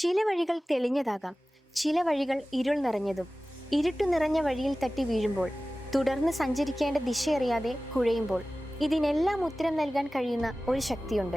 ചില വഴികൾ തെളിഞ്ഞതാകാം ചില വഴികൾ ഇരുൾ നിറഞ്ഞതും. ഇരുട്ടു നിറഞ്ഞ വഴിയിൽ തട്ടി വീഴുമ്പോൾ തുടർന്ന് സഞ്ചരിക്കേണ്ട ദിശയറിയാതെ കുഴയുമ്പോൾ ഇതിനെല്ലാം ഉത്തരം നൽകാൻ കഴിയുന്ന ഒരു ശക്തിയുണ്ട്.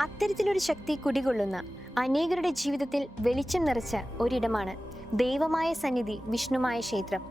അത്തരത്തിലൊരു ശക്തി കുടികൊള്ളുന്ന അനേകരുടെ ജീവിതത്തിൽ വെളിച്ചം നിറച്ച ഒരിടമാണ് ദൈവമായ സന്നിധി വിഷ്ണുമായ ക്ഷേത്രം.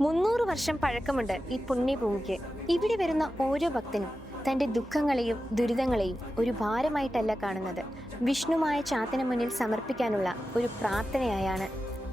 മുന്നൂറ് വർഷം പഴക്കമുണ്ട് ഈ പുണ്യഭൂമിക്ക്. ഇവിടെ വരുന്ന ഓരോ ഭക്തനും തന്റെ ദുഃഖങ്ങളെയും ദുരിതങ്ങളെയും ഒരു ഭാരമായിട്ടല്ല കാണുന്നത്. വിഷ്ണുമായ ചാത്തിന് മുന്നിൽ സമർപ്പിക്കാനുള്ള ഒരു പ്രാർത്ഥനയായാണ്.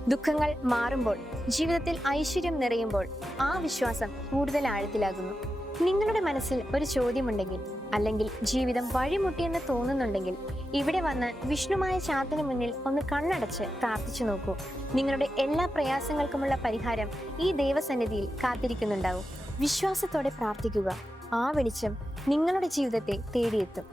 ദുഃഖങ്ങൾ മാറുമ്പോൾ ജീവിതത്തിൽ ഐശ്വര്യം നിറയുമ്പോൾ ആ വിശ്വാസം കൂടുതൽ ആഴത്തിലാകുന്നു. നിങ്ങളുടെ മനസ്സിൽ ഒരു ചോദ്യമുണ്ടെങ്കിൽ അല്ലെങ്കിൽ ജീവിതം വഴിമുട്ടിയെന്ന് തോന്നുന്നുണ്ടെങ്കിൽ ഇവിടെ വന്ന് വിഷ്ണുമായ ചാത്തിന് മുന്നിൽ ഒന്ന് കണ്ണടച്ച് പ്രാർത്ഥിച്ചു നോക്കൂ. നിങ്ങളുടെ എല്ലാ പ്രയാസങ്ങൾക്കുമുള്ള പരിഹാരം ഈ ദേവസന്നിധിയിൽ കാത്തിരിക്കുന്നുണ്ടാവും. വിശ്വാസത്തോടെ പ്രാർത്ഥിക്കുക. ആ വെളിച്ചം നിങ്ങളുടെ ജീവിതത്തെ തേടിയെത്തും.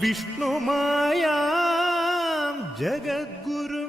വിഷ്ണുമായ ജഗദ്ഗുരും.